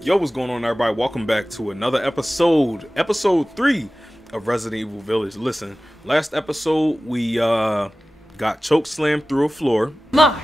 Yo, what's going on, everybody? Welcome back to another episode, episode three of Resident Evil Village. Listen, last episode we uh got choke slammed through a floor. My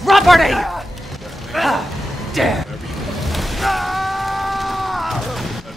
property! Damn!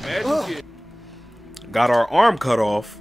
Imagine get- got our arm cut off.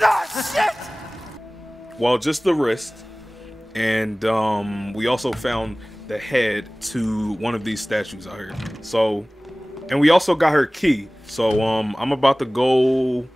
Ah, shit! Well, just the wrist, and um, we also found the head to one of these statues out here. So, and we also got her key. So, um, I'm about to go.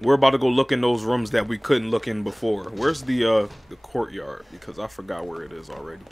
We're about to go look in those rooms that we couldn't look in before. Where's the uh the courtyard? Because I forgot where it is already.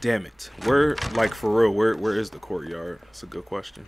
Damn it. Where like for real, where where is the courtyard? That's a good question.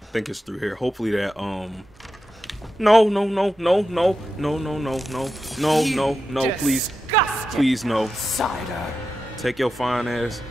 I think it's through here. Hopefully that um No, no, no, no, no, no, no, no, no, no, no, no, please. Please no. Cider. Take your fine ass.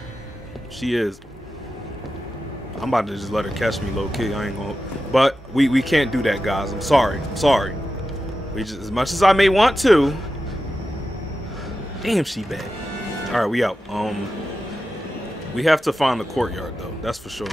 She is. I'm about to just let her catch me low key. I ain't gonna. But we we can't do that, guys. I'm sorry. I'm sorry. We just as much as I may want to. Damn, she bad. All right, we out. Um, we have to find the courtyard though. That's for sure.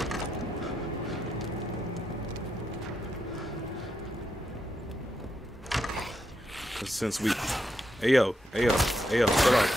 Since we, hey yo, hey yo, hey yo, shut up.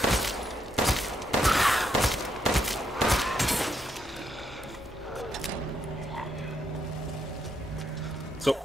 So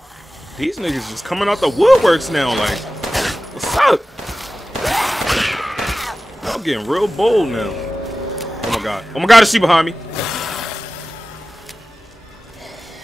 these niggas just coming out the woodworks now, like, what's up? I'm getting real bold now. Oh my god. Oh my god, is she behind me?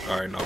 Alright, no, we.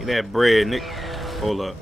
Get that bread, Nick. Hold up.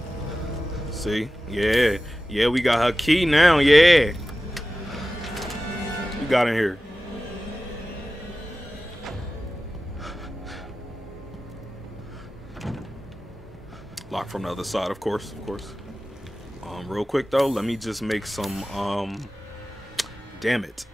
See? Yeah. Yeah, we got her key now, yeah. We got in here. Lock from the other side, of course, of course. Um, real quick though, let me just make some. Um, damn it.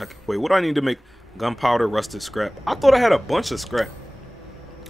Okay, wait, what do I need to make? Gunpowder, rusted scrap. I thought I had a bunch of scrap.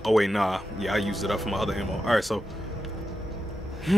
Oh wait, nah. Yeah, I used it up for my other ammo. All right, so.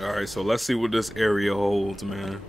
All right, so let's see what this area holds, man.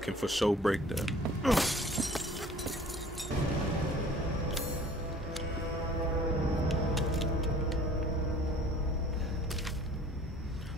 Can for sure break that.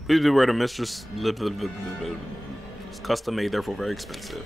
Please beware the mistress. It's custom made, therefore very expensive.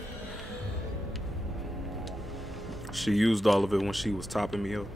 She used all of it when she was topping me up.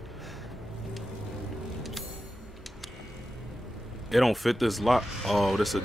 It don't fit this lock. Oh, this a.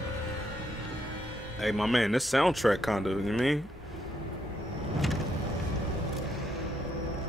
Hey, my man, this soundtrack kind of. You know I mean?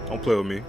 Don't play with me.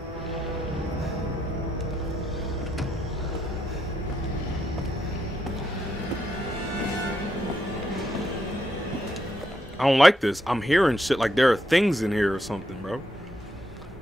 I don't like this. I'm hearing shit like there are things in here or something, bro.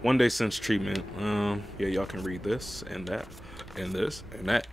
One day since treatment. Um, yeah, y'all can read this and that and this and that.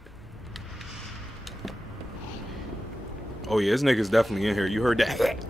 Oh yeah, this nigga's definitely in here. You heard that?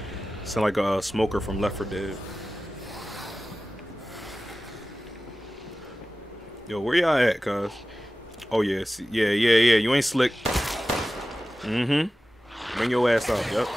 Sound like a smoker from Left 4 Dead. Yo, where y'all at, cuz? Oh yeah, yeah, yeah, yeah. You ain't slick. Mm-hmm. Bring your ass out. Yep.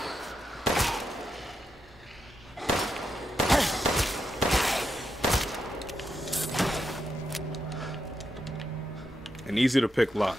An easy to pick lock.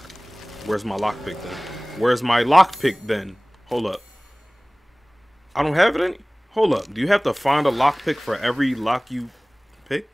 Where's my lock pick then? Where's my lock pick then? Hold up. I don't have it any. Hold up. Do you have to find a lock pick for every lock you pick?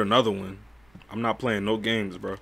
Heard another one. I'm not playing no games, bro.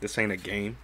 This ain't a game.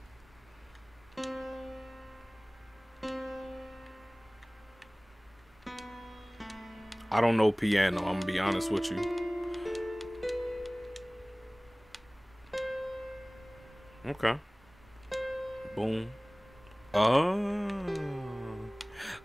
I don't know piano, I'm gonna be honest with you. Okay. Boom. Oh.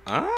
Ah.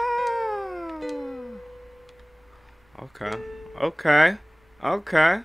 Okay. Okay. Okay.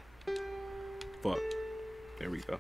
Fuck. There we go.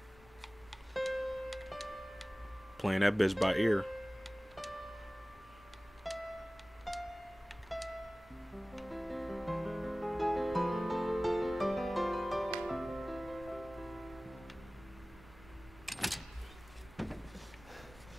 Playing that bitch by ear.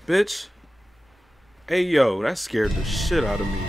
Bitch. Hey yo, that scared the shit out of me.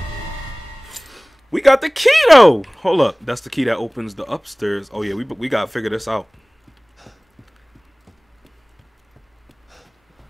We got the key though. Hold up, that's the key that opens the upstairs. Oh yeah, we we gotta figure this out.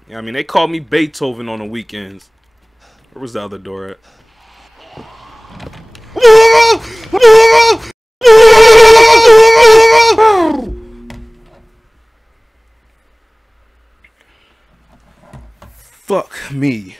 Yeah, I mean they called me Beethoven on the weekends. Where was the other door at? Fuck me.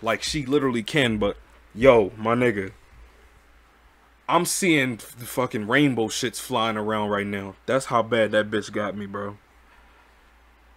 Like she literally can, but yo, my nigga. I'm seeing the fucking rainbow shits flying around right now. That's how bad that bitch got me, bro.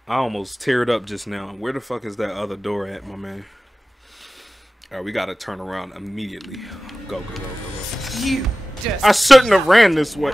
I almost teared up just now. Where the fuck is that other door at, my man? Alright, we gotta turn around immediately. Go, go, go, go, go. You just I shouldn't have ran this way.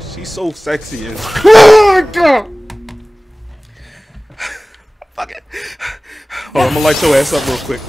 She's so sexy and Oh my god! Fuck it. Oh, I'm gonna light your ass up real quick.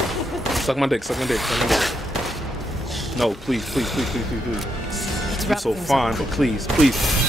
Suck my dick, suck my dick, suck my dick. No, please, please, please, please, please, please. You're so fine, but please, please.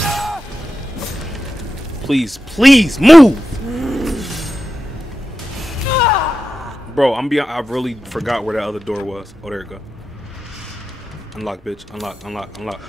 Please, please, move! Bro, I'm being I really forgot where that other door was. Oh, there it go. Unlock, bitch. Unlock, unlock, unlock.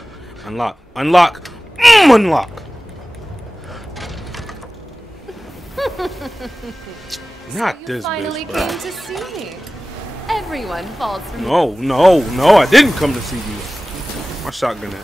Unlock, unlock. Mm, unlock. Not You this finally bitch, came to see me. Everyone falls for. No, no, no, I didn't come to see you. My shotgun at?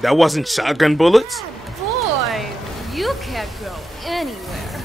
That wasn't shotgun bullets? Boy, you can't go anywhere.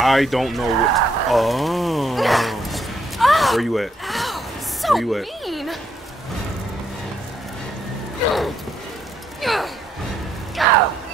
I don't know what. Oh. oh. Where you at? So Where you at? mean.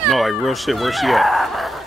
No, like real shit. Where's she at?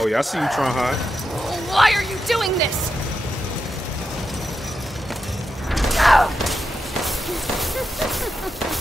Oh, yeah, I see you trying hard. Why are you doing this?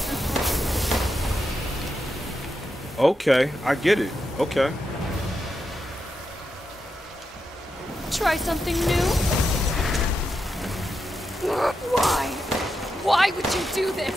Okay, I get it. Okay. Try something new? Why? Why would you do this?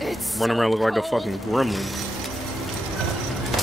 It's Running so around look like a fucking gremlin.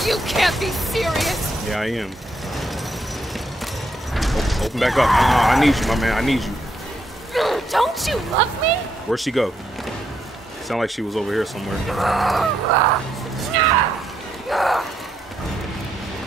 You can't be serious. Yeah, I am. Open back up. Uh, I need you, my man. I need you. Don't you love me? Where'd she go? Sound like she was over here somewhere.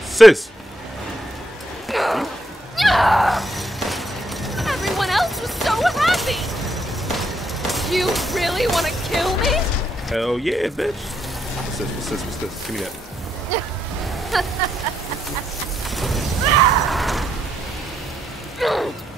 Sis! Everyone else was so happy. You really want to kill me? Hell yeah, bitch. What's this? What's this? What's this? Give me that.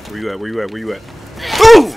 Where you at? Where you at? Where you at? Ooh!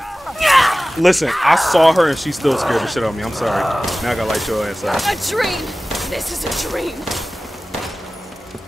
Listen, I saw her and she still scared the shit out of me. I'm sorry. Now I gotta light your ass up. A dream. This is a dream.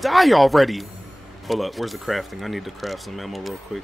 Die already! Hold up, where's the crafting? I need to craft some ammo real quick.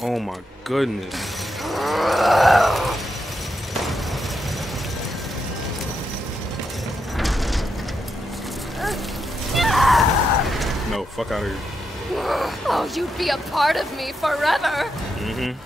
Oh my goodness. No, fuck out of here. Oh, you'd be a part of me forever. Mm-hmm.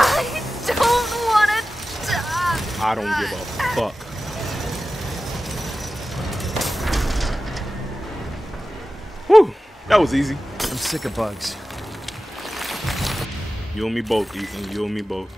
I don't want to die. I don't give a fuck. Whew, that was easy. I'm sick of bugs. You and me both, Ethan. You and me both.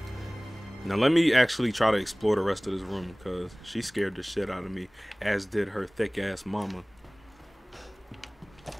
Now let me actually try to explore the rest of this room because she scared the shit out of me, as did her thick ass mama.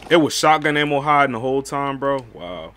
It was shotgun ammo hiding the whole time, bro. Wow.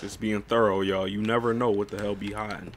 Just being thorough, y'all. You never know what the hell be hiding.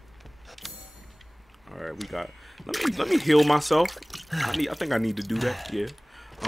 All right, we got. Let me let me heal myself. I need. I think I need to do that. Yeah.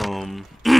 Um.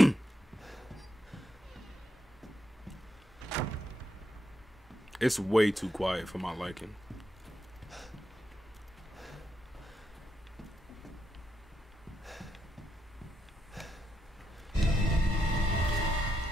It's way too quiet for my liking.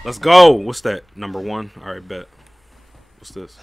Let's go. What's that? Number one. All right, bet. What's this?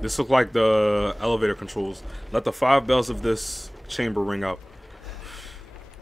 This look like the elevator controls. Let the five bells of this chamber ring out.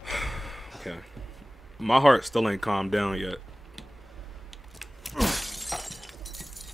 okay. My heart still ain't calmed down yet.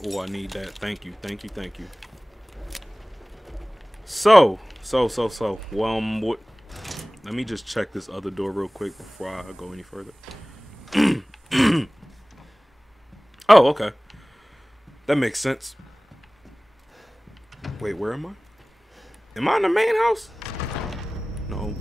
Oh, I need that. Thank you, thank you, thank you. So, so, so, so. Well, um, what? Let me just check this other door real quick before I go any further. oh, okay. That makes sense. Wait, where am I? Am I in the main house?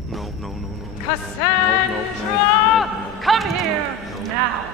No, no, no, no, no. no. Cassandra! Come here now!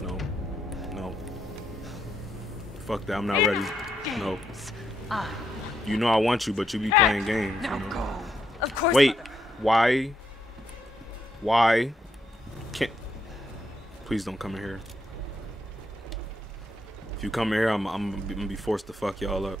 No. No. Fuck that, I'm not ready. No. Ah, You know I want you, but you be playing games. now go. Of course. Wait, why? Why? Can't. Please don't come in here. If you come in here, I'm, I'm gonna be forced to fuck y'all up.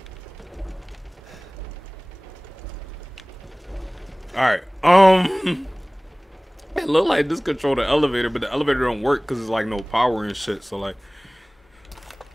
Alright, um. It looked like this control the elevator, but the elevator don't work because it's like no power and shit. So like,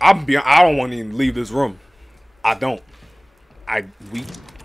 I'm be I don't want to even leave this room. I don't. I we,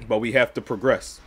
but we have to progress.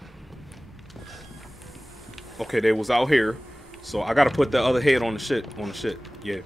Okay, they was out here, so I gotta put the other head on the shit. On the shit, yeah.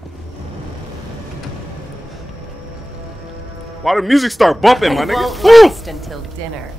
Why the music start bumping, my I won't nigga? Woo! until dinner.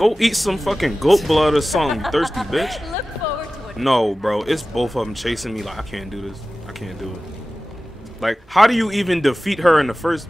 Go eat some fucking goat blood or something, you thirsty bitch. Look forward to it. No, bro, it's both of them chasing me. Like I can't do this. I can't do it. Like, how do you even defeat her in the first?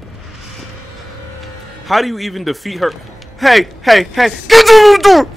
How do you even defeat her? Hey, hey, hey! Get to the door!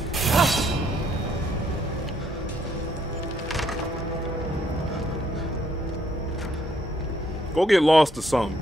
Go get lost or something.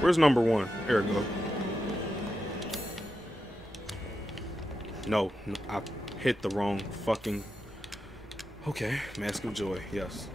Where's number one? Here we go. No, no, I hit the wrong fucking. Okay, Mask of Joy. Yes,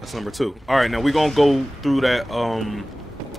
that's number two. All right, now we're gonna go through that. Um,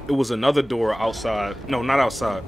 it was another door outside. No, not outside.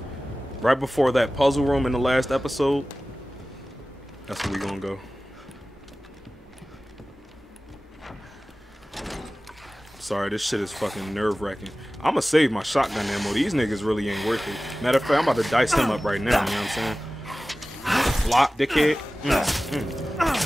Right before that puzzle room in the last episode. That's where we're gonna go. Sorry, this shit is fucking nerve wracking. I'ma save my shotgun ammo. These niggas really ain't worth it. Matter of fact, I'm about to dice them up right now. You know what I'm saying? Block, dickhead. Mm, mm,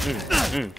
mm, mm,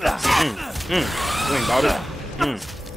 mm, mm. You ain't about it.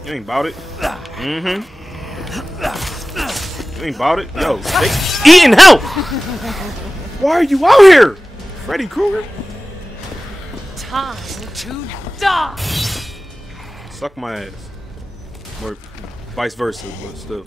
You ain't about it. Mm-hmm. You ain't about it. Yo, they eating help. Why are you out here, Freddy Krueger? Time to die! Suck my ass. Or vice versa, but still.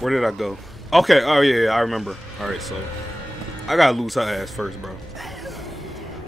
Where did I go? Okay, oh yeah, yeah I remember. Alright, so I gotta lose her ass first, bro.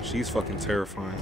She's fucking terrifying.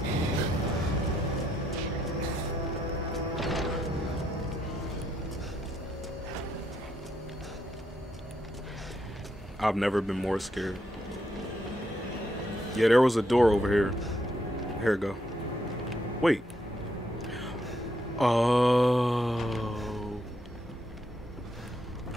I've never been more scared. Yeah, there was a door over here. Here we go. Wait. Oh.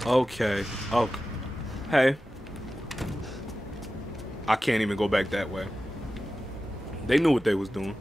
Okay. Okay. Hey. I can't even go back that way. They knew what they was doing.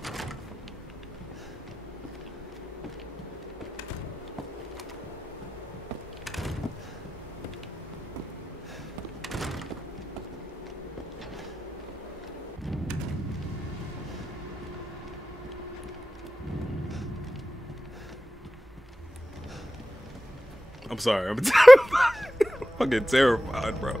Sorry. I'm fucking terrified, bro.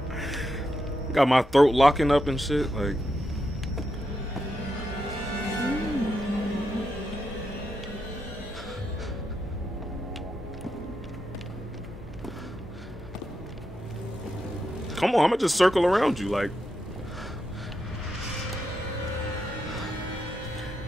Got my throat locking up and shit. Like, come on, I'm gonna just circle around you. Like,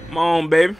come on, baby.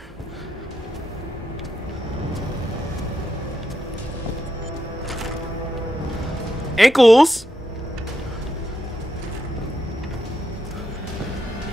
Ankles.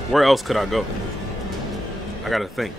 Where else could I go? I gotta think.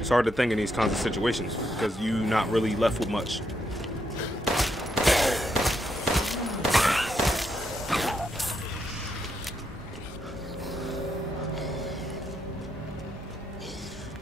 It's hard to think in these kinds of situations because you not really left with much.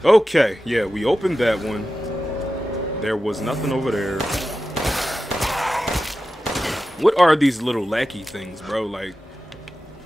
Okay, yeah, we opened that one. There was nothing over there. What are these little lackey things, bro? Like,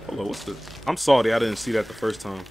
hold on, what's the... I'm salty, I didn't see that the first time.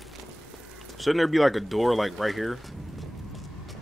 Shouldn't there be like a door like right here?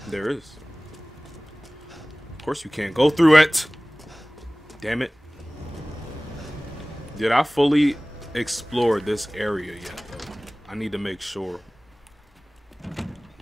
There is. Of course you can't go through it. Damn it. Did I fully explore this area yet? I need to make sure.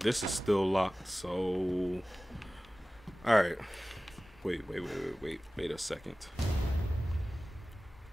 This is still locked, so... Alright. Wait, wait, wait, wait, wait. Wait a second.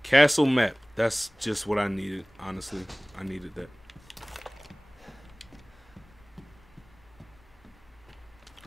Castle map. That's just what I needed, honestly. I needed that.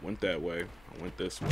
Went that way. I went this way.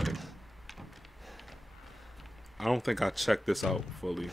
I don't think I checked this out fully.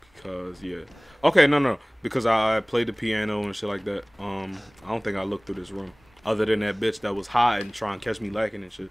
Because, yeah. Okay, no, no. Because I, played the piano and shit like that. Um, I don't think I looked through this room. Other than that bitch that was hiding, trying to catch me lacking and shit.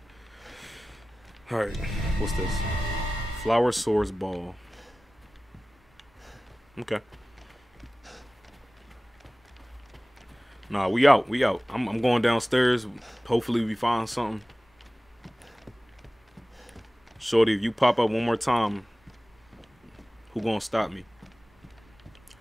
Alright, what's this? Flower Swords Ball. Okay. Nah, we out. We out. I'm, I'm going downstairs. Hopefully we find something. Shorty, if you pop up one more time, who gonna stop me?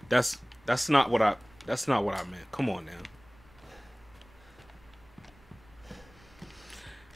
That's that's not what I that's not what I meant. Come on now.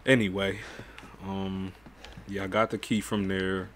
Anyway, um, yeah, I got the key from there.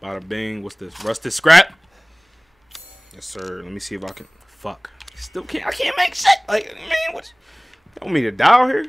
Bada bing. What's this? Rusted scrap. Yes, sir. Let me see if I can. Fuck. Still can't. I can't make shit. Like, man, what? You want me to die out here?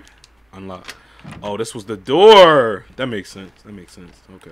Unlock. Oh, this was the door. That makes sense. That makes sense. Okay.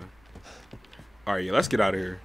All right, yeah. Let's get out of here.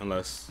Unless.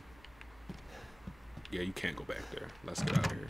Yeah, you can't go back there. Let's get out of here.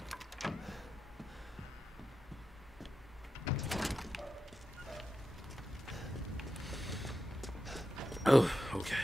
Oh, okay.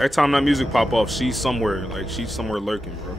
Every time that music pop off, she's somewhere. Like, she's somewhere lurking, bro.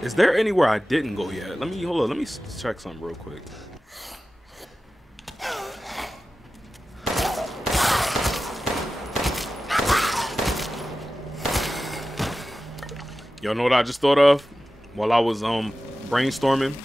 Is there anywhere I didn't go yet? Let me, hold on. Let me check something real quick. Y'all know what I just thought of? While I was um brainstorming.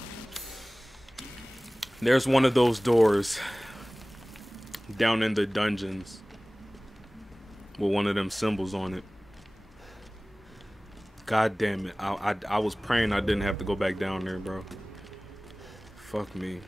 There's one of those doors down in the dungeons with one of them symbols on it. God damn it. I, I, I was praying I didn't have to go back down there, bro. Fuck me.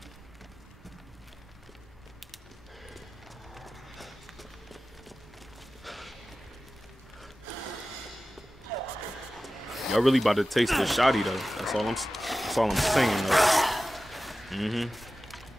Y'all really about to taste the shoddy though. That's all I'm that's all I'm saying though. Mm-hmm.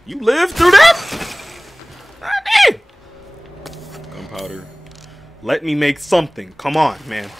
You lived through that? Gunpowder. Let me make something. Come on, man.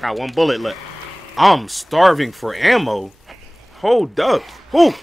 Got one bullet left. I'm starving for ammo. Hold up. Who?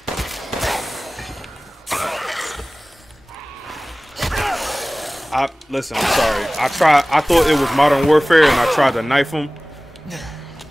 I listen. I'm sorry. I tried. I thought it was Modern Warfare, and I tried to knife him.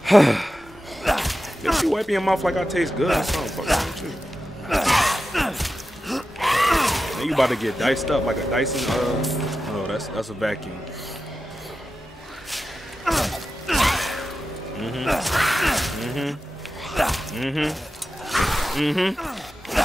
Bitch, you wiping your mouth like I taste good or something. Fuck you. You about to get diced up like a Dyson. Uh, that's that's a vacuum. Mm-hmm. Mm-hmm. Mm-hmm. Mm-hmm.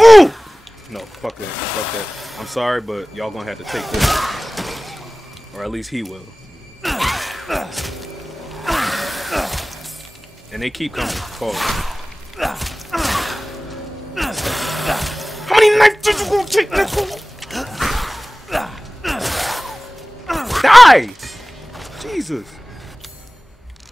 Ooh! No, fuck that. Fuck that. I'm sorry, but y'all gonna have to take this. Or at least he will. And they keep coming. Pause. How many knives did you go take next Die! Jesus.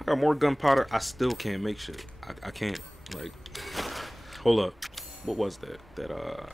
I got more gunpowder. I still can't make shit. I, I can't, like... Hold up. What was that? That, uh...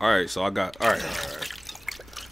Alright, so I got... Alright,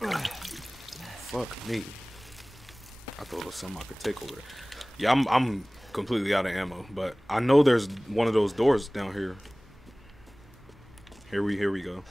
alright. Fuck me. I thought it was something I could take over there. Yeah, I'm I'm completely out of ammo, but I know there's one of those doors down here. Here we here we go.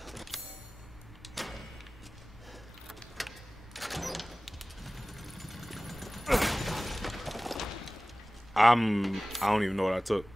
I'm. I don't even know what I took.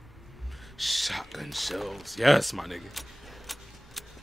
Shotgun shells. Yes, my nigga.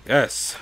Yes.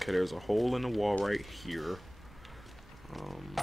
Okay, there's a hole in the wall right here. Um,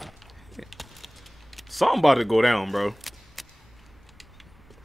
something about to go down, bro.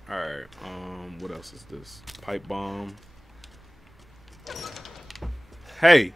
All right. Um, what else is this? Pipe bomb. Hey.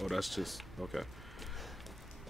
Oh, that's just okay.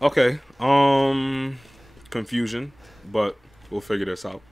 Okay. Um, confusion, but we'll figure this out.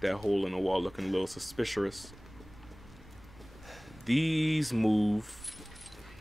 That hole in the wall looking a little suspicious. These move,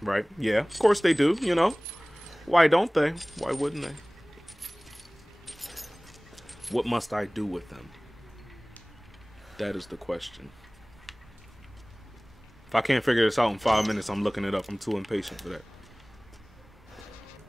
right? Yeah, of course they do. You know, why don't they? Why wouldn't they? What must I do with them? That is the question. If I can't figure this out in five minutes, I'm looking it up. I'm too impatient for that.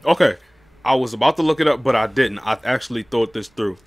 Okay. I was about to look it up, but I didn't. I actually thought this through.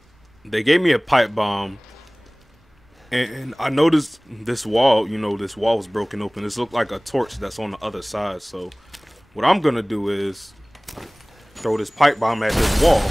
They gave me a pipe bomb. And I noticed this wall, you know, this wall was broken open. This looked like a torch that's on the other side. So what I'm going to do is throw this pipe bomb at this wall.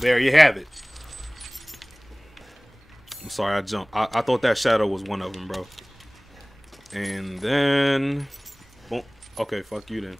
There you have it. I'm sorry, I jumped. I, I thought that shadow was one of them, bro. And then, boom. Okay, fuck you then.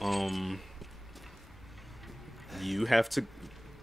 Um, you have to,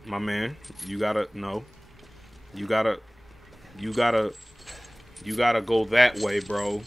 my man. You gotta no. You gotta, you gotta, you gotta go that way, bro.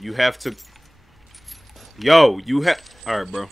You have to. Yo, you have. All right, bro.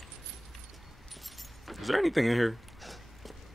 Is there anything in here?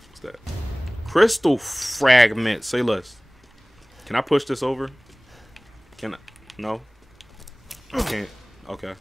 What's that? Crystal fragment. Say less. Can I push this over? Can I? No. I can't. Okay.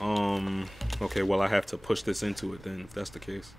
Um. Okay. Well, I have to push this into it then. If that's the case.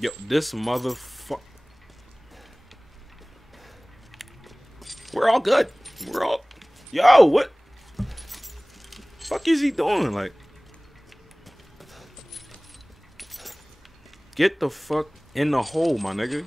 Yo, this motherfucker. We're all good. We're all. Yo, what? Fuck is he doing? Like. Get the fuck in the hole, my nigga.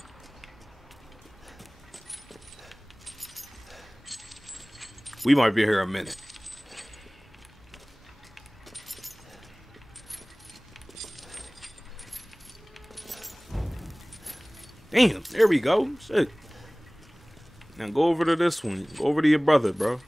We might be here a minute. Damn, there we go. Shit. Now go over to this one. Go over to your brother, bro.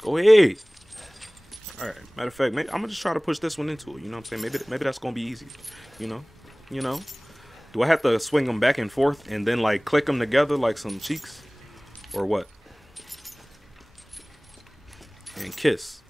Go ahead. All right. Matter of fact, maybe, I'm gonna just try to push this one into it. You know what I'm saying? Maybe maybe that's gonna be easy. You know, you know. Do I have to swing them back and forth and then like click them together like some cheeks, or what? And kiss.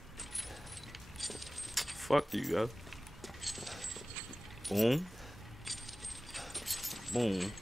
Fuck you, guys. Boom. Boom.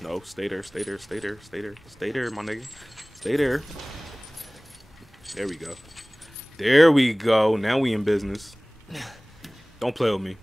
No, stay there, stay there, stay there, stay there, stay there, my nigga. Stay there. There we go. There we go. Now we in business. Don't play with me.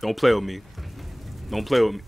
Don't play with me. Don't play with me.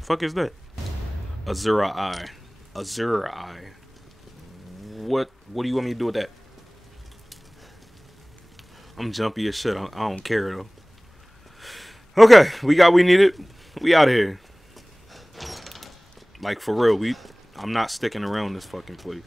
Fuck is that? Azura Eye. Azura Eye. What what do you want me to do with that? I'm jumpy as shit. I, I don't care though. Okay, we got we needed. We out here. Like for real, we I'm not sticking around this fucking place.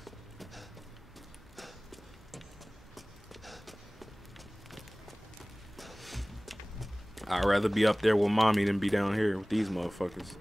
I'd rather be up there with mommy than be down here with these motherfuckers.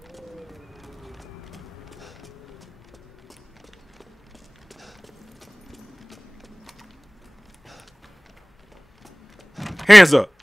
Hands up.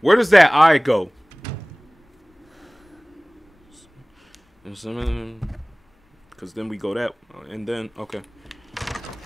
Where does that eye go? Because then we go that, and then, okay.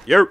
Yep.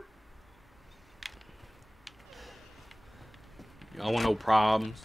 Y'all want no problems.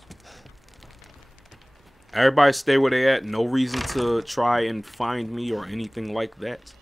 Everybody stay where they at. No reason to try and find me or anything like that.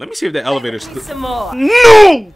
Let me see if the elevator's still. Some more. No!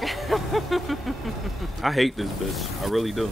I hate this bitch. I really do.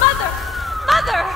Mother! Mother!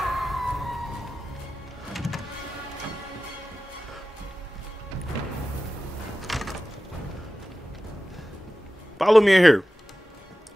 Follow me in here.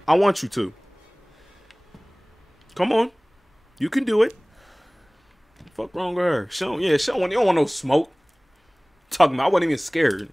I want you to. Come on. You can do it. Fuck wrong with her. She don't, yeah, she don't want, you don't want no smoke. Talking about, I wasn't even scared.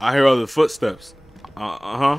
I hear other footsteps. Uh, uh huh.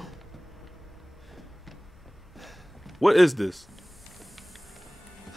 What is this?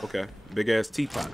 Okay, big ass teapot.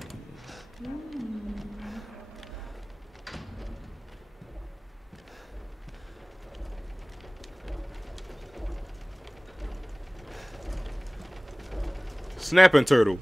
Snapping turtle.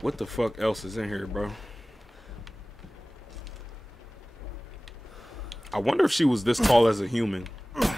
What the fuck else is in here, bro? I wonder if she was this tall as a human. Let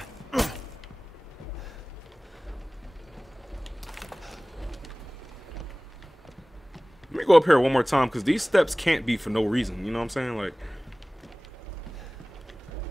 me go up here one more time because these steps can't be for no reason. You know what I'm saying? Like,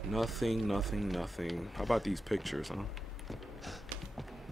nothing, nothing, nothing. How about these pictures, huh?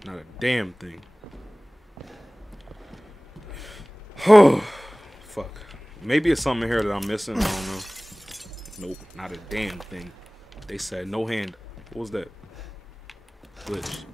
Not a damn thing. Oh, fuck. Maybe it's something here that I'm missing. I don't know. Nope, not a damn thing. They said no hand. What was that? Glitch.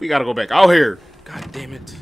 We gotta go back out here. God damn it.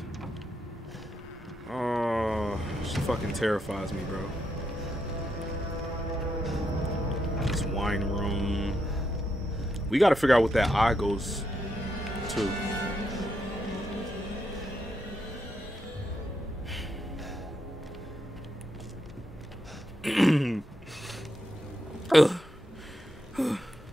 Oh, she fucking terrifies me, bro. This wine room. We gotta figure out what that eye goes to.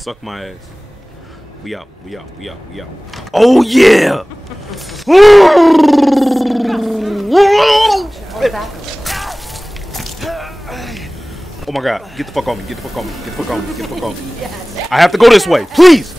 Suck my ass. We out. We out. We out. We out. Oh yeah! Oh my god. Get the fuck on me. Get the fuck on me. Get the fuck on me. Get the fuck on me. I have to go this way. Please!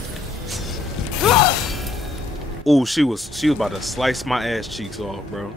Ooh, she was she was about to slice my ass cheeks off, bro.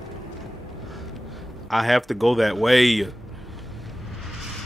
I have to go that way.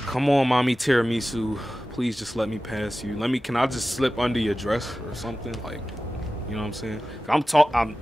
Come on, mommy tiramisu. Please just let me pass you. Let me can I just slip under your dress or something? Like, you know what I'm saying? I'm talk, I'm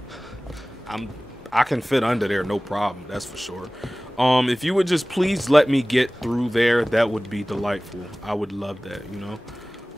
I'm I can fit under there, no problem. That's for sure. Um, if you would just please let me get through there, that would be delightful. I would love that, you know.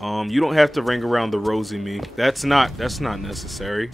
Um, you don't have to ring around the rosy me. That's not that's not necessary.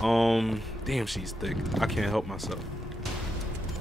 Um, damn, she's thick. I can't help myself.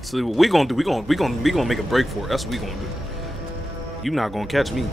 So what we gonna do? We gonna we gonna we gonna make a break for it. That's what we gonna do. You not gonna catch me.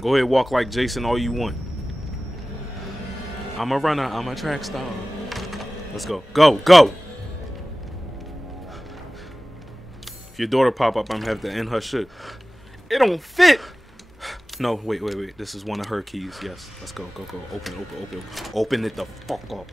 Go ahead, walk like Jason all you want. I'm a runner. I'm a track star. Let's go. Go. Go. If your daughter pop up, I'm gonna have to end her shit. It don't fit. No, wait, wait, wait. This is one of her keys. Yes. Let's go. Go, go. Open, open, open. Open it the fuck up.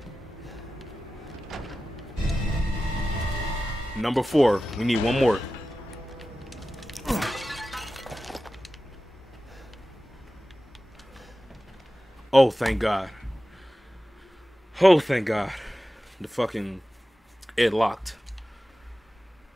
Number four. We need one more. Oh, thank God. Oh, thank God. The fucking it locked.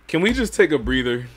Can we just take a breather?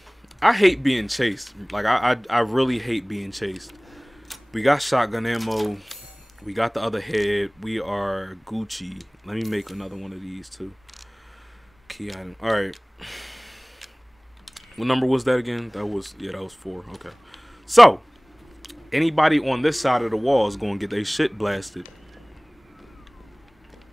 I hate being chased. Like I, I, I really hate being chased. We got shotgun ammo. We got the other head. We are Gucci. Let me make another one of these too. Key item. All right. What number was that again? That was yeah, that was four. Okay. So anybody on this side of the wall is gonna get their shit blasted.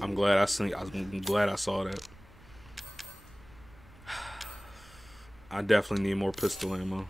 I'm glad I seen. I'm glad I saw that. I definitely need more pistol ammo.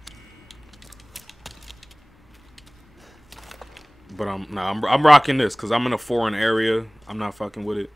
But I'm nah, I'm I'm rocking this because I'm in a foreign area. I'm not fucking with it.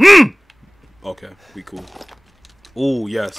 Hmm. Okay, we cool. Oh yes.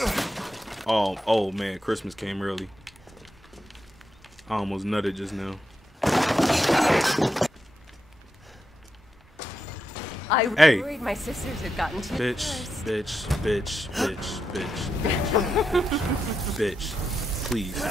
Oh oh man, Christmas came early. I almost nutted just now. I Hey. worried my sisters had gotten to you Bitch, bitch, bitch, bitch, bitch, bitch. Please,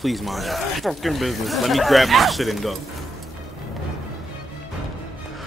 please mind your fucking business. Let me grab my shit and go.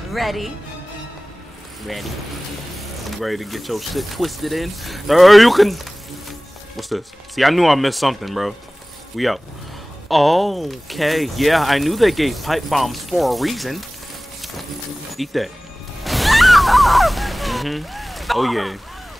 Ready? Ready? Ready to get your shit twisted in? There you can. What's this? See, I knew I missed something, bro. We out. Okay, yeah, I knew they gave pipe bombs for a reason. Eat that. Mm-hmm. Oh yeah.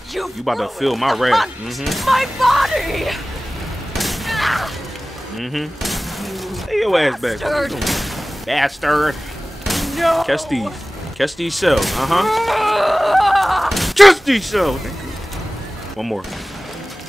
You, You about to feel my wrath. hunt. Mhm. My body! Mm-hmm. Hey your ass back. Bastard. Bastard. No! Catch these. Catch these shells. Uh-huh. Catch these shells. One more.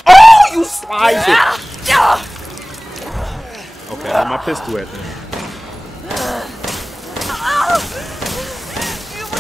Oh, you slide it. Okay, where my pistol at then?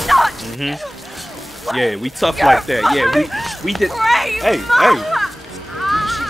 Not Mm-hmm. Yeah, we tough like that. Yeah, we we did. Hey, hey.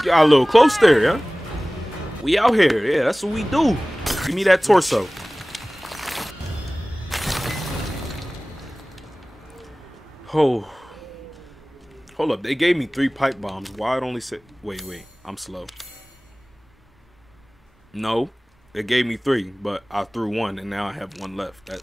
Got a little close there, yeah. We out here. Yeah, that's what we do. Give me that torso. Oh. Hold up. They gave me three pipe bombs. Why it only said... Wait, wait. I'm slow. No. They gave me three, but I threw one, and now I have one left. That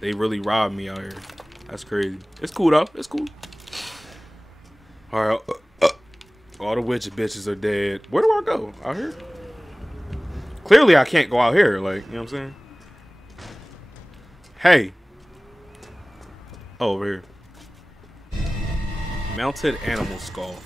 They really robbed me out here. That's crazy. It's cool, though. It's cool. All right. Uh, uh, all the witch bitches are dead. Where do I go? Out here? Clearly, I can't go out here. Like, you know what I'm saying? Hey. Oh, over here. Mounted animal skull.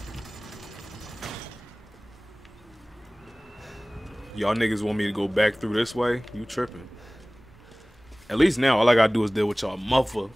Y'all niggas want me to go back through this way? You tripping. At least now, all I gotta do is deal with y'all mother.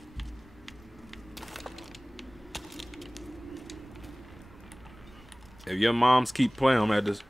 If your moms keep playing, I'm at this.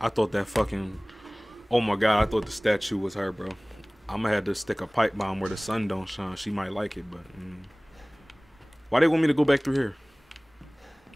I thought that fucking. Oh my god, I thought the statue was her, bro. I'm gonna have to stick a pipe bomb where the sun don't shine. She might like it, but. Mm. Why they want me to go back through here?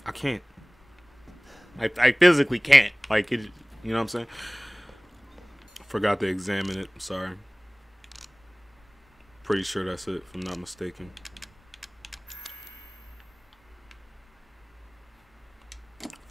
I can't. I, I physically can't. Like, it, you know what I'm saying? Forgot to examine it. I'm sorry. Pretty sure that's it, if I'm not mistaken.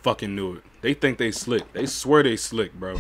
Fucking knew it. They think they slick. They swear they slick, bro.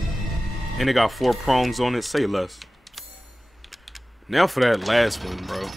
And they got four prongs on it. Say less. Now for that last one, bro.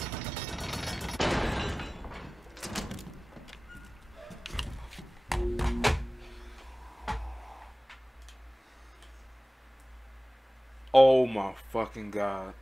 Oh my fucking god.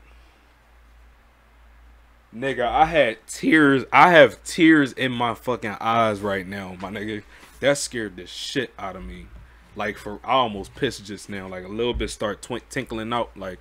Nigga, I had tears. I have tears in my fucking eyes right now, my nigga. That scared the shit out of me. Like for I almost pissed just now. Like a little bit start tinkling out. Like,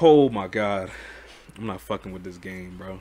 oh my god, I'm not fucking with this game, bro.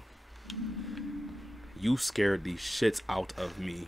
You scared these shits out of me.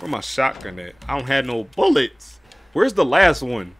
Where my shotgun at? I don't have no bullets. Where's the last one?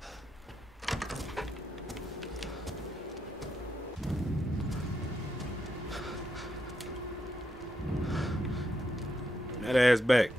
That ass back.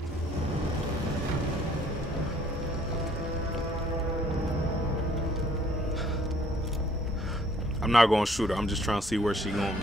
I'm not gonna shoot her. I'm just trying to see where she going.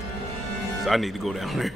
So I need to go down there.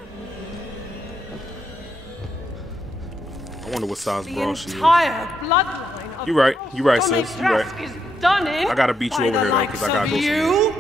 I wonder what size The bra she is. entire bloodline of You right. You right, sis. You right. Is done I gotta beat you over here though, 'cause I gotta go somewhere. you.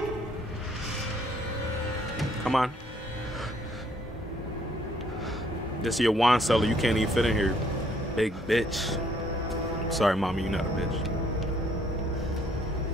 Come on. This is your wine cellar. You can't even fit in here. Big bitch. Sorry, mommy. You're not a bitch.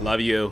Love you.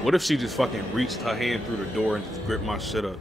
What if she just fucking reached her hand through the door and just gripped my shit up?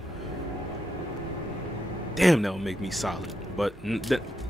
Damn, that would make me solid. But,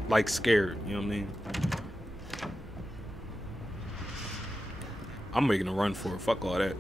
like, scared. You know what I mean? I'm making a run for it. Fuck all that.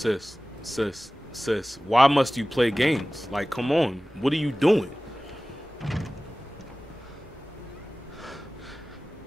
Sis, sis, sis, why must you play games? Like, come on. What are you doing?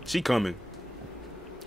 She coming.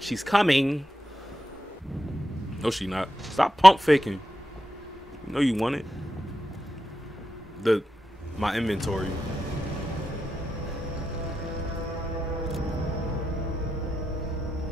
She's coming. No, she not. Stop pump faking. You know you want it. The my inventory.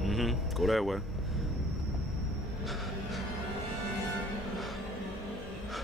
Mm-hmm. Go that way.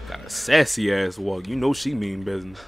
Got a sassy ass walk. You know she mean business.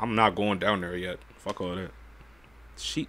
I'm not going down there yet. Fuck all that. She.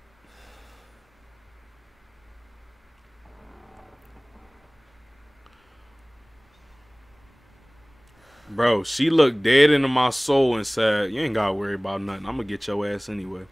Bro, she looked dead into my soul and said, You ain't gotta worry about nothing. I'm gonna get your ass anyway.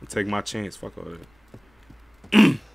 I'll take my chance. Fuck all that.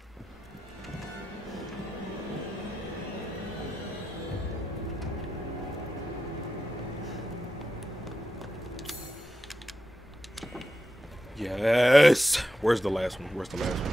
Yes. Where's the last one? Where's the last one?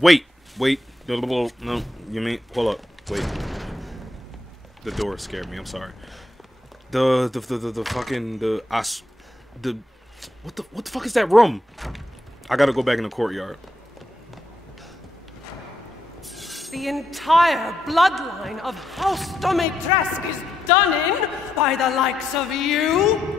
Wait, wait. No, you mean hold up. Wait. The door scared me. I'm sorry. The the the the, the fucking the I the what the what the fuck is that room? I gotta go back in the courtyard. The entire bloodline of House Dimitrescu is done in by the likes of you?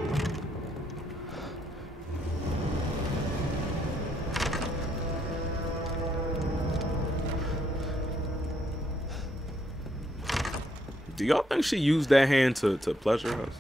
Do y'all think she used that hand to, to pleasure us?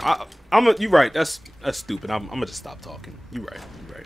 I, I'm a, you right. That's that's stupid. I'm, I'm gonna just stop talking. You right. You right.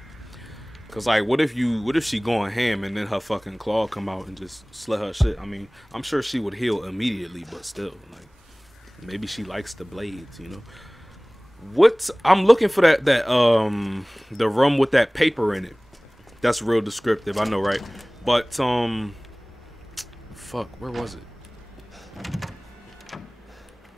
Cause like, what if you, what if she going ham and then her fucking claw come out and just slit her shit? I mean, I'm sure she would heal immediately, but still, like, maybe she likes the blades, you know. What's I'm looking for that that um the rum with that paper in it. That's real descriptive. I know, right? But um, fuck, where was it?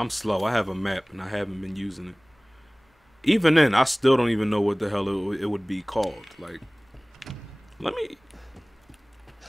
I'm slow. I have a map and I haven't been using it. Even then, I still don't even know what the hell it, it would be called. Like, let me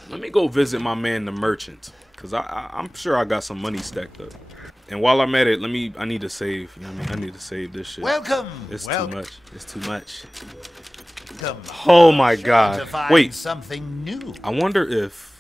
let me go visit my man the merchant, cause I, I I'm sure I got some money stacked up. And while I'm at it, let me I need to save. You know what I mean? I need to save this shit. Welcome. It's welcome. too much. It's too much. Welcome. Oh my god. Wait. something new. I wonder if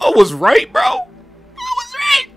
I was right, bro. I was right.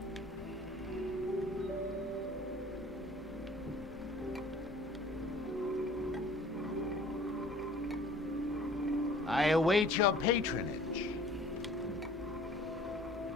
I await your patronage.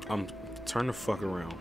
I'm turn the fuck around.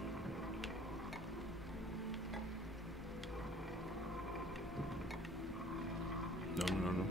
No, no, no, no.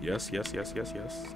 Yes, yes, yes, yes, yes.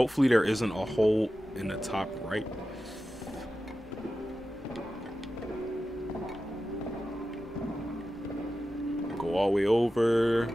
Hopefully there isn't a hole in the top right. Go all the way over.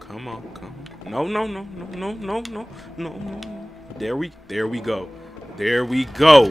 Come on, come on. No, no, no, no, no, no, no, no, no, no. There we, there we go. There we go.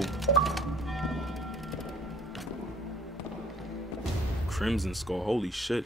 Crimson Skull, holy shit.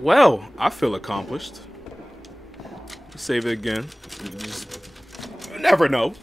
Well, I feel accomplished. Save it again. Just- you never know.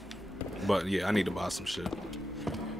But yeah, I need to buy some shit.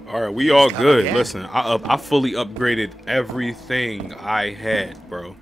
All right, we all good. again. Listen, I up, I fully upgraded everything I had, bro.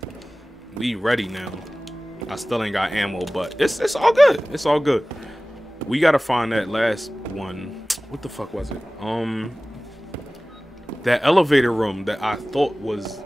We ready now. I still ain't got ammo, but it's it's all good. It's all good. We gotta find that last one. What the fuck was it? Um, that elevator room that I thought was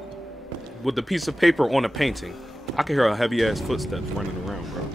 with the piece of paper on a painting. I can hear a heavy ass footsteps running around, bro.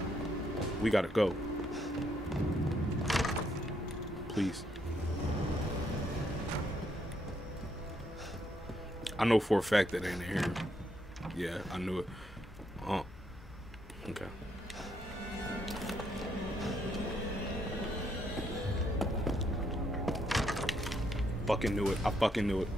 We gotta go. Please. I know for a fact that ain't here. Yeah, I knew it. Oh. Okay. Fucking knew it. I fucking knew it.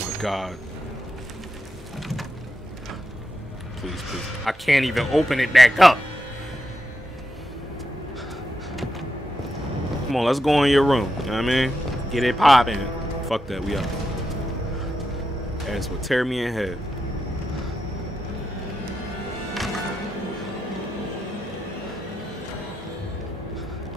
my god. Please, please. I can't even open it back up. Come on, let's go in your room. You know what I mean? Get it popping. Fuck that, we up. Ass will tear me in half.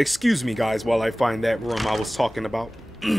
Excuse me, guys, while I find that room I was talking about.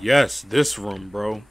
yes, this room, bro.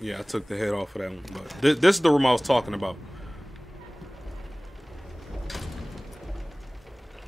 Yeah, I took the head off of that one. But th this is the room I was talking about.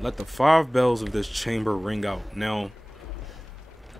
Let the five bells of this chamber ring out. Now,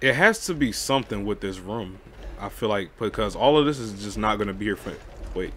it has to be something with this room. I feel like because all of this is just not going to be here for. Wait.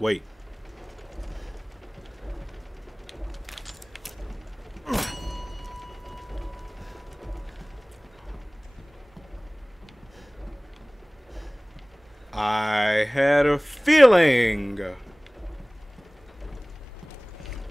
Wait. I had a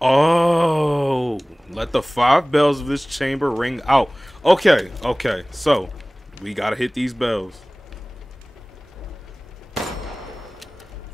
Oh, let the five bells of this chamber ring out. Okay, okay, so we gotta hit these bells.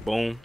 Boom.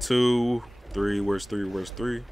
Two, three, where's three, where's three?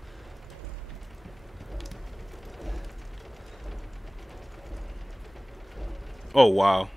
Oh, wow.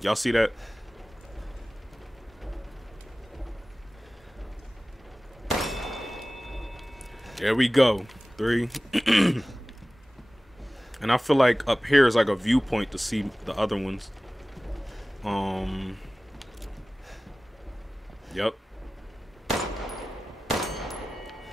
Y'all see that? There we go. Three. and I feel like up here is like a viewpoint to see the other ones. Um. Yep.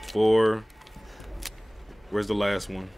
Four. Where's the last one?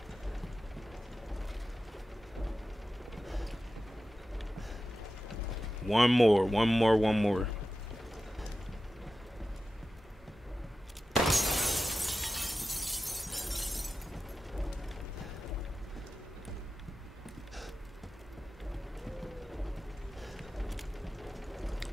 One more, one more, one more.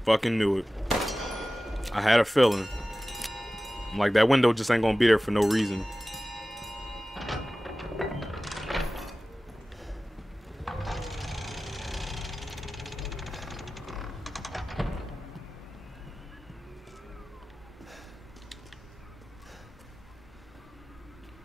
Fucking knew it. I had a feeling. I'm like, that window just ain't gonna be there for no reason.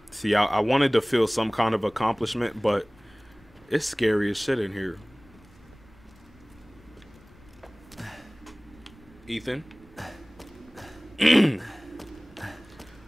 See, I, I wanted to feel some kind of accomplishment, but it's scary as shit in here. Ethan?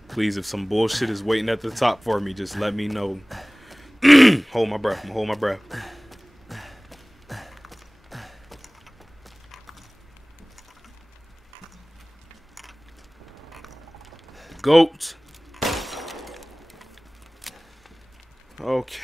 Please, if some bullshit is waiting at the top for me, just let me know. hold my breath. Hold my breath. Goat. Okay.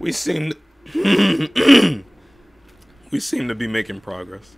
We seem to we seem to be making progress.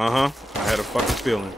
Uh-huh. I had a fucking feeling.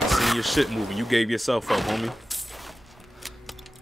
I seen your shit moving. You gave yourself up, homie.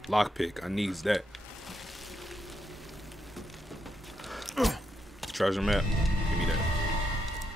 Lockpick. I needs that. Treasure map. Give me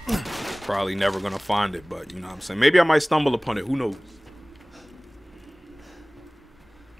that. Probably never gonna find it, but you know what I'm saying. Maybe I might stumble upon it. Who knows?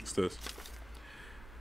What's this?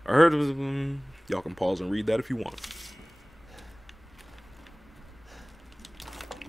I heard it was. Um, Y'all can pause and read that if you want.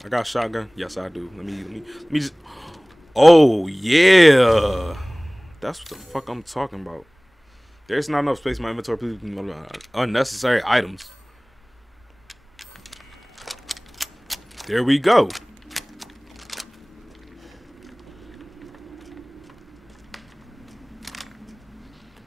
I got shotgun. Yes, I do. Let me. Let me. Let me just. Oh yeah. That's what the fuck I'm talking about. There's not enough space in my inventory. Please, unnecessary items. There we go.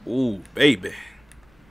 Ooh, baby.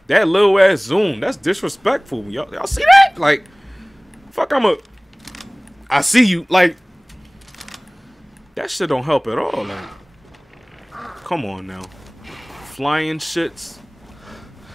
That little ass zoom, that's disrespectful. Y'all, y'all see that? Like, fuck, I'm a. I see you. Like, that shit don't help at all. Like, come on now. Flying shits.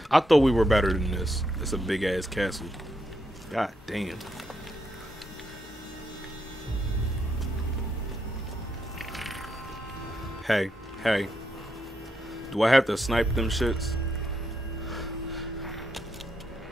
I thought we were better than this. It's a big ass castle. God damn. Hey, hey. Do I have to snipe them shits?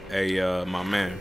Hey, uh, my man.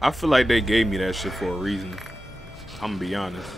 I feel like they gave me that shit for a reason. I'm gonna be honest.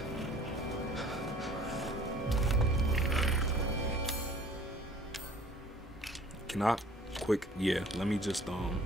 Can I quick? Yeah, let me just um.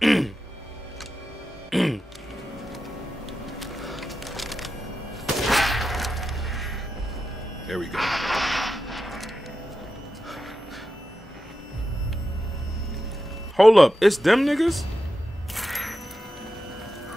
there we go. Hold up, it's them niggas?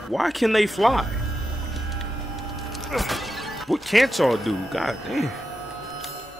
Why can they fly? What can't y'all do? God damn.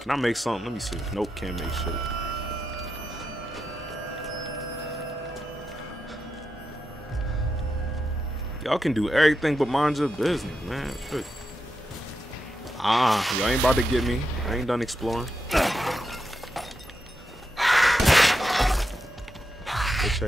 Can I make something? Let me see. Nope, can't make shit. Y'all can do everything but mind your business, man. Shit. Ah, y'all ain't about to get me. I ain't done exploring. Bitch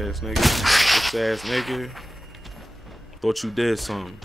ass nigga. Bitch ass nigga. Thought you did something.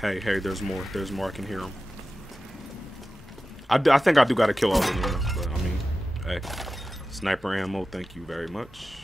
Hey, hey, there's more. There's more. I can hear them. I, I think I do gotta kill all of them, but I mean, hey. Sniper ammo, thank you very much.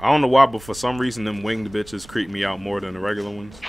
I don't know why, but for some reason, them winged bitches creep me out more than the regular ones.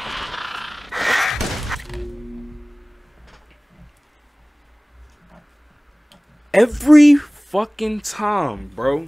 Every fucking time, bro.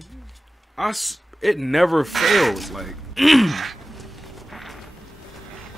It never fails. Like,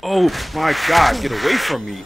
oh my god, get away from me!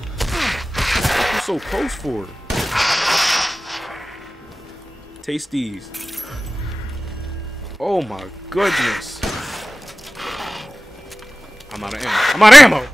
So close for. Taste these. Oh my goodness. I'm out of ammo. I'm out of ammo!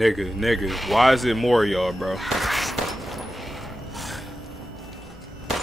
Nigga, nigga, why is it more y'all, bro?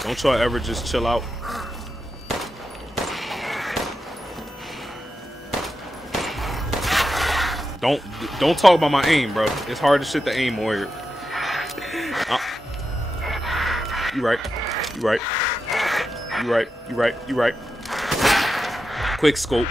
Don't y'all ever just chill out? Don't don't talk about my aim, bro. It's hard to shit the aim warrior. Uh, you right. You right. You right. You right. You right. Quick scope.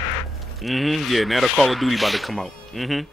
Mm-hmm. Yeah, now the Call of Duty about to come out. Mm-hmm.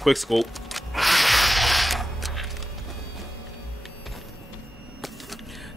Quick scope.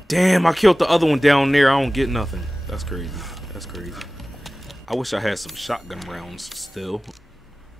Damn, I killed the other one down there. I don't get nothing. That's crazy. That's crazy. I wish I had some shotgun rounds still.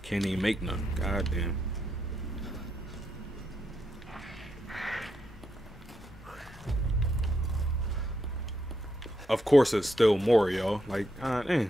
Can't even make none. God damn. Of course, it's still more, y'all. Like, uh, eh.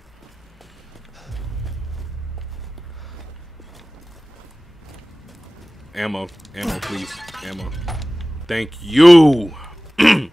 Ammo. Ammo, please. Ammo. Thank you.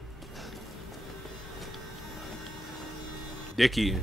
Dickie,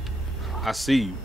I see you.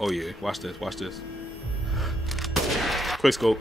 Oh yeah, watch this, watch this. Quick scope.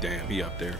Damn, he up there.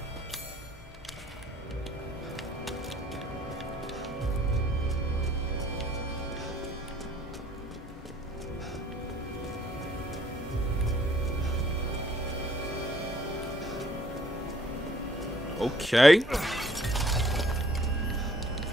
Okay.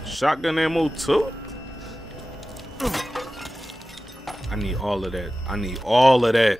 Shotgun ammo too? I need all of that. I need all of that.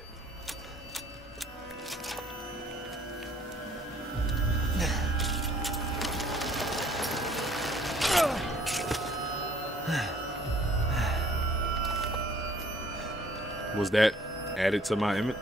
Was that added to my image?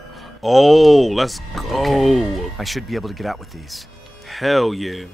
Oh, let's go. I should be able to get out with these. Hell yeah.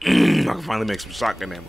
I can finally make some shotgun ammo.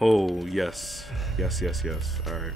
Oh, yes. Yes, yes, yes. Alright.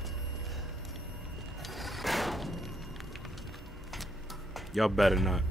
Y'all better not.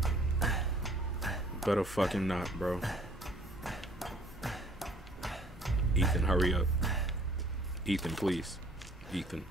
Better fucking not, bro. Ethan, hurry up. Ethan, please. Ethan.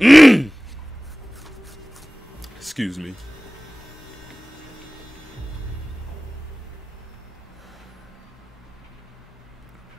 Excuse me.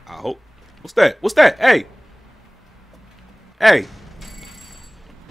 I hope. What's that? What's that? Hey. Hey.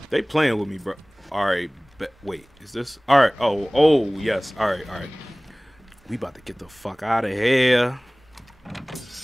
They playing with me, bro. All right. But wait, is this? All right. Oh, oh, yes. All right, all right. We about to get the fuck out of here.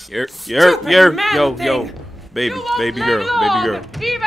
Yer, yer, yer, yo, yo, baby, You won't baby girl, baby girl,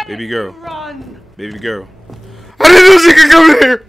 baby girl. you Run. baby girl. I didn't know she could come in here.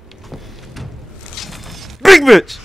Big bitch.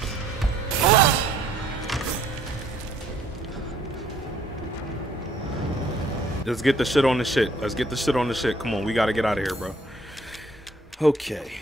Let's get the shit on the shit. Let's get the shit on the shit. Come on, we gotta get out of here, bro. Okay.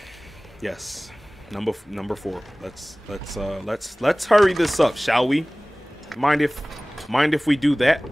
Yes. Number number four. Let's let's uh let's let's hurry this up, shall we? Mind if mind if we do that?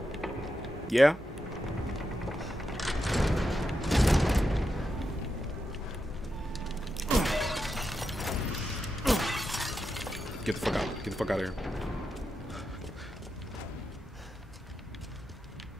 Yeah. The fuck out of here.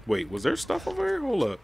Wait, was there stuff over here? Hold up.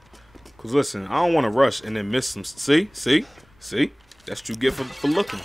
Cause listen, I don't want to rush and then miss some. See, see, see, That's what you get for, for looking.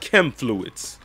Chem fluids.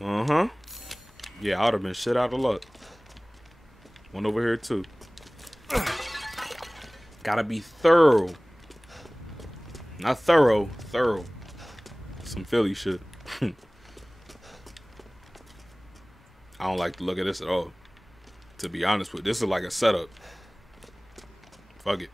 Uh huh. Yeah, I would have been shit out of luck. One over here too. Gotta be thorough. Not thorough, thorough. Some Philly shit. I don't like the look at this at all. To be honest with this is like a setup. Fuck it.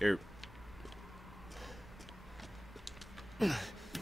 Here.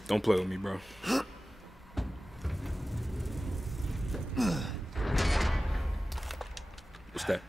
Don't play with me, bro. What's that?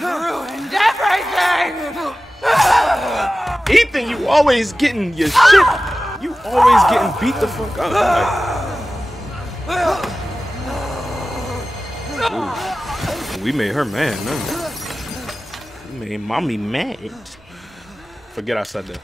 Ruined everything! Ethan, you always getting your shit. You always getting beat the fuck up. Like, We made her mad, man. We made mommy mad. Forget I said that.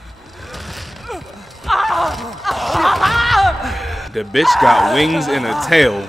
The bitch got wings and a tail.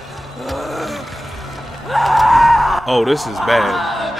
Oh, this is bad.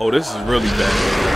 Oh, this is really bad.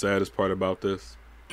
Saddest part about this?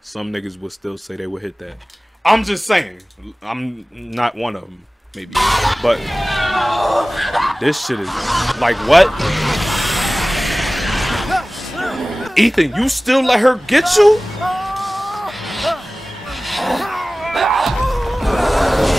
Some niggas would still say they would hit that. I'm just saying. I'm not one of them, maybe. But this shit is like what? Ethan, you still let her get you?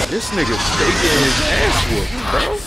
This nigga stay getting his ass whooped, bro.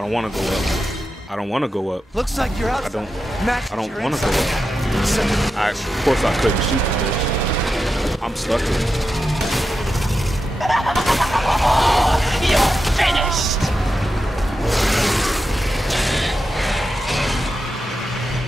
I don't want to go up. I don't want to go up. Looks like you're I outside. don't. Matches I don't want to go up. I, of course, I couldn't shoot the bitch. I'm stuck here.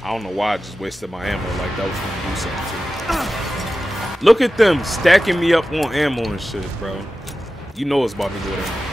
I don't know why I just wasted my ammo like that was gonna do something to me. Look at them stacking me up on ammo and shit, bro. You know it's about to go down.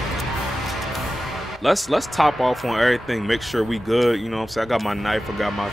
Let's let's top off on everything. Make sure we good. You know what I'm saying? I got my knife. I got my.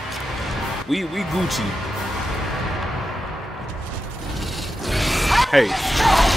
We we Gucci. Hey,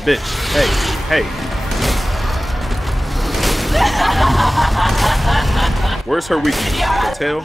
bitch. Hey, hey. Where's her weakness? The tail?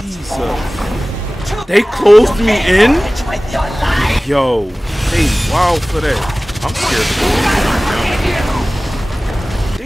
Jesus. They closed me in? Yo, they wild for that. I'm scared to go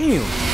in. Damn.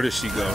Where does she go?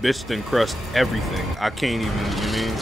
Bitch done crushed everything. I can't even, you mean?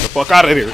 The fuck out of here.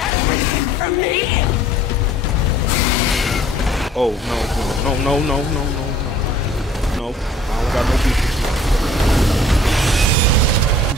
Oh no, no, no, no, no, no, no. No, I don't got no beef.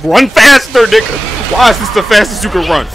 Run faster, nigga! Why is this the fastest you can run?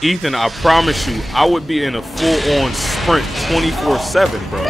Ethan, I promise you, I would be in a full-on sprint 24-7, bro.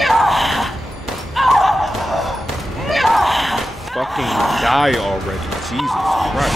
Fucking die already, Jesus Christ.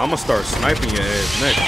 I'm gonna start sniping your ass next.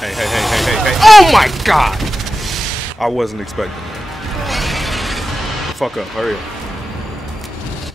Hey, hey, hey, hey, hey, hey. Oh my god! I wasn't expecting that. fuck up. Hurry up.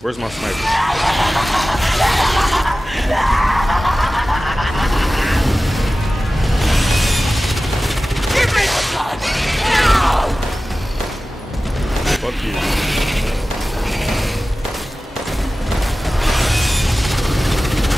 Where's my sniper? Fuck you.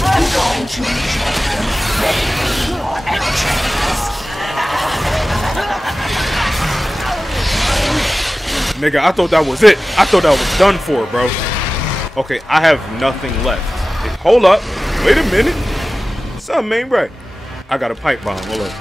I'm going to enjoy your entrance. Nigga, I thought that was it. I thought that was done for, bro. Okay, I have nothing left. Hey, hold up. Wait a minute. Something ain't right. I got a pipe bomb. Hold up.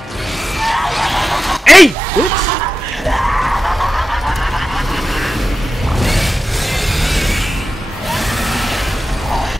Hey, bitch.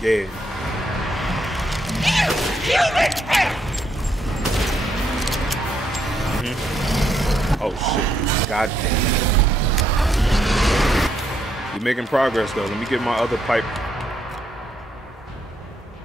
Yeah. Mhm. Oh shit. God damn. You're making progress though. Let me get my other pipe.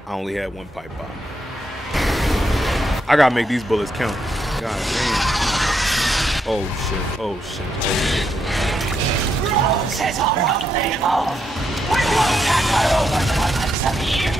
I only had one pipe bomb. I gotta make these bullets count. God damn. Oh shit. Oh shit. Oh shit.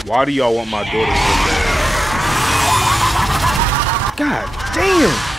Why do y'all want my daughter live? God damn.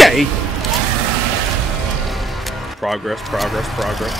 Okay. Progress, progress, progress.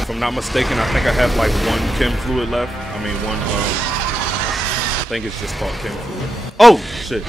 If I'm not mistaken, I think I have like one chem fluid left. I mean, one, um, I think it's just called chem fluid. Oh, shit.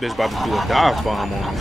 Bitch about to do a dive bomb on me.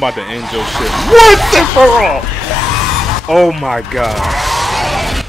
I'm about to end your shit. Once and for all! Oh my god.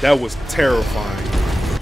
That was terrifying.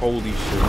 Holy shit.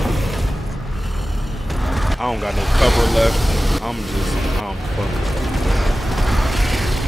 I don't got no cover left. I'm just, I'm fucking.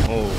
Oh.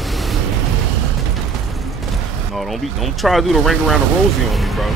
No, don't be, don't try to do the ring around the rosy on me, bro.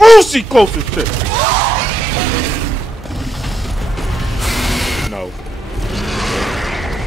Oh, she close as shit.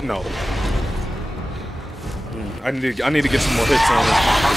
No. Mm, I need to, I need to get some more hits on it.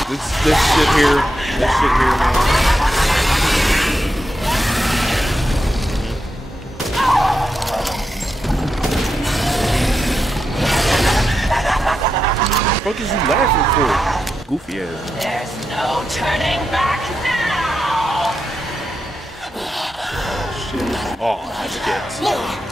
This this shit here, this shit here, man. What is you laughing for? Goofy ass. There's no turning back now. Shit. Oh shit.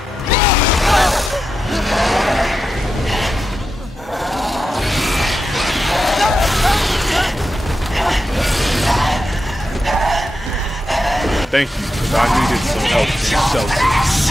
Thank you, because I needed some help from Celsius.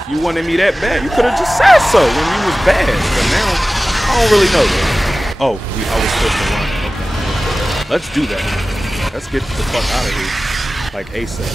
If you wanted me that bad, you could have just said so when you was bad. But now, I don't really know. Oh, we, I was supposed to run. Okay. Let's do that. Let's get the fuck out of here. Like ASAP.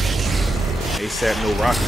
ASAP, no rocket.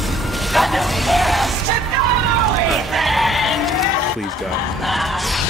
Please, God.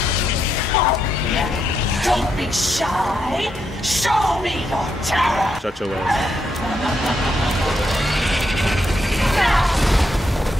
Don't be shy. Show me your terror. Shut your ass.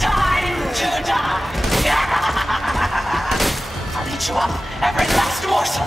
Time to die. I'll eat you up, every last morsel.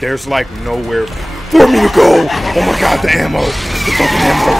There's like nowhere for me to go. Oh my god, the ammo. The fucking ammo.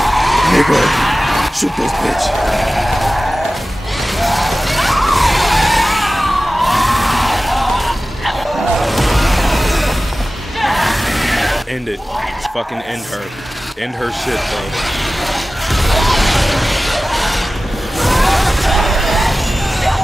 Nigga. Shoot this bitch. End it. Fucking end her. End her shit, bro.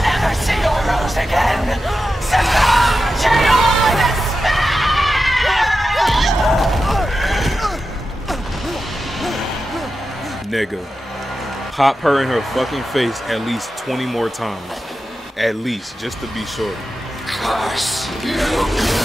Never see your rose again. Succumb to your despair. Nigga. Pop her in her fucking face at least 20 more times. At least, just to be sure. Curse you!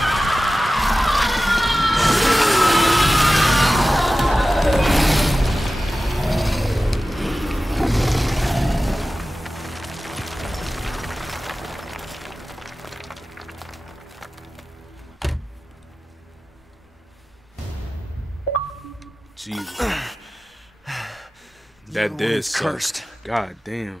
That did suck. cursed. God damn.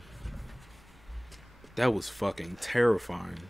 That was fucking terrifying.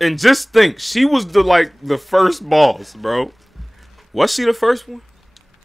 And just think, she was the like the first boss, bro. Was she the first one?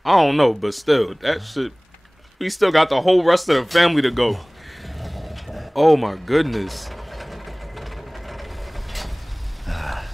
I don't know, but still, that shit. We still got the whole rest of the family to go. Oh my goodness. Ah,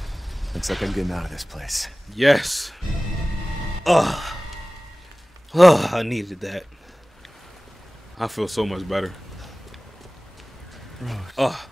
looks like I'm getting out of this place. Yes. Ugh. Ugh, I needed that. I feel so much better. Oh,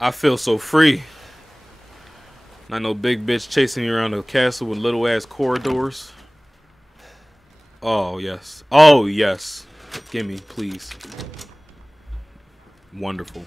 I feel so free. Not no big bitch chasing me around the castle with little ass corridors. Oh, yes. Oh, yes. Gimme, please. Wonderful.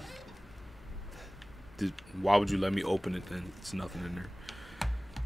Did, why would you let me open it then? It's nothing in there.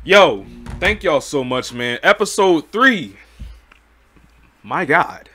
Yo, thank y'all so much, man. Episode three. My God.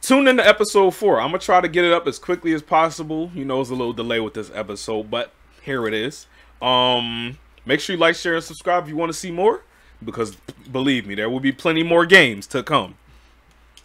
Tune in to episode four. I'm gonna try to get it up as quickly as possible. You know, it's a little delay with this episode, but here it is. Um, make sure you like, share, and subscribe if you want to see more. Because believe me, there will be plenty more games to come.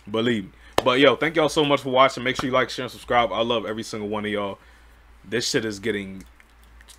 Believe me. But yo, thank y'all so much for watching. Make sure you like, share, and subscribe. I love every single one of y'all. This shit is getting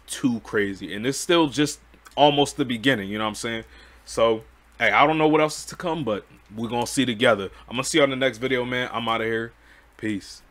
too crazy, and it's still just almost the beginning. You know what I'm saying? So, hey, I don't know what else is to come, but we're gonna see together. I'm gonna see you on the next video, man. I'm out of here. Peace.